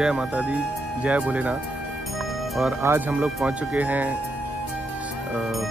जय माता दी जय भोलेनाथ। और आज हम लोग पहुँच चुके हैं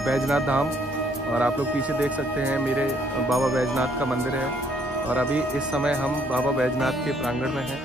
बैजनाथ धाम। और आप लोग पीछे देख सकते हैं, मेरे बाबा बैजनाथ का मंदिर है। और अभी इस समय हम बाबा बैजनाथ के प्रांगण में हैं।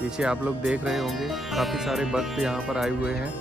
पीछे आप लोग देख रहे होंगे, काफ़ी सारे भक्त यहाँ पर आए हुए हैं।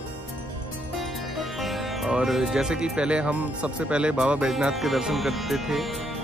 और जैसे कि पहले हम सबसे पहले बाबा बैजनाथ के दर्शन करते थे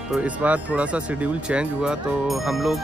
तो इस बार थोड़ा सा शेड्यूल चेंज हुआ तो हम लोग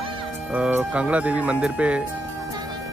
कांगड़ा देवी मंदिर पे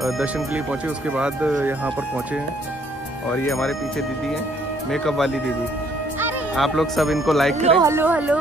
दर्शन के लिए पहुँचे उसके बाद यहाँ पर पहुँचे हैं। और ये हमारे पीछे दीदी हैं मेकअप वाली दीदी। आप लोग सब इनको लाइक करें। हेलो हेलो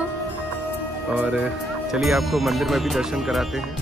और चलिए आपको मंदिर में भी दर्शन कराते हैं।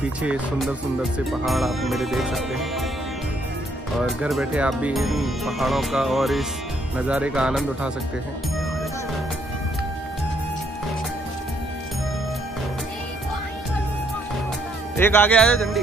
पीछे सुंदर सुंदर से पहाड़ आप मेरे देख सकते हैं। और घर बैठे आप भी इन पहाड़ों का और इस नज़ारे का आनंद उठा सकते हैं। एक आगे आया झंडी।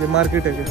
ये मार्केट है क्या?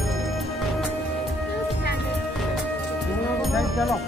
चलो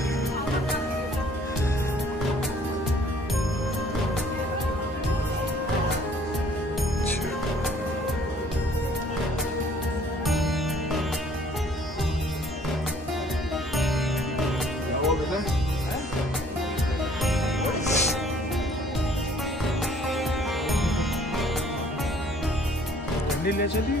ले ले चलिए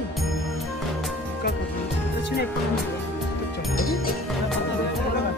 क्या कर रही हो? कुछ नहीं कर रही हो।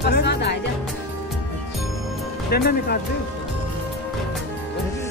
प्रसाद आ जा डंडा निकाल दे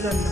डंडा